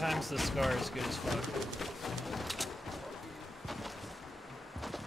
sometimes the scar is good as fuck.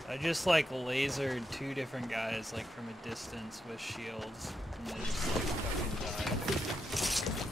I just like lasered two different guys like from a distance with shields and they just like fucking died.